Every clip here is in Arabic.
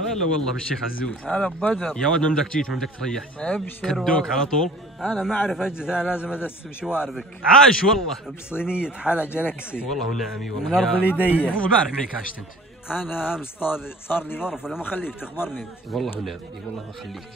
هلا والله بالشيخ عزوز. هلا ببدر. يا ولد ممدك جيت ممدك تريحت ابشر كدوك. على طول. أنا ما أعرف أجلس أنا لازم أدس بشواربك عاش والله. بصينية حلا جالكسي والله ونعم إي والله. من أرض يا- اليدية. المفروض البارح معي كاشت أنت. أنا أمس صار صار لي ظرف ولا ما خليك تخبرني. انت والله ونعم إي والله ما اخليك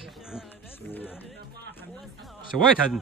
سويت عاد؟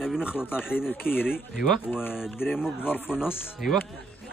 نبي نخلط الحين الكيري. أيوه. والدريمو بظرف ونص. أيوه.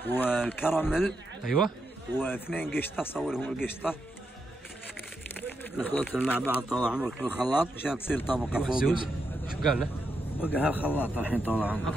والكراميل. أيوه. واثنين قشطة صورهم القشطة. نخلطهم مع بعض طول عمرك بالخلاط مشان تصير طبقة أيوه فوق شو قال له؟ بقى هالخلاط الحين طول عمرك.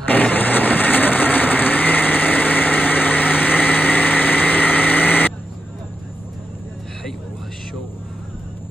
حي والله الشو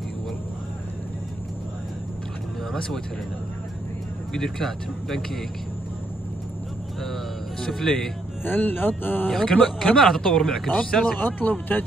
أي والله. ما سويتها لنا قدر كاتم بانكيك. آه أط- يا أخي كل ما كل ما راح تطور معك إيش اطلب؟ أطلب تج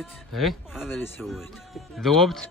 سويت؟ إيه؟ هذا اللي سويته. ذوبت؟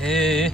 إيه.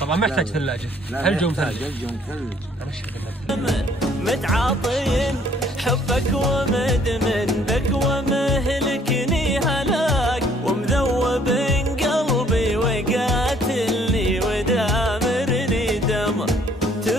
طبعا ما يحتاج ثلاجة. ثلج ومثلج ثلج متعاطين حبك ومدمن بك ومن